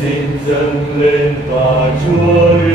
xin dâng lên và Chúa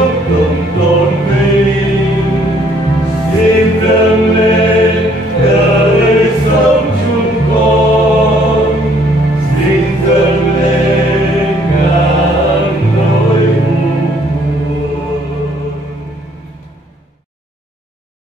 dum dum dum.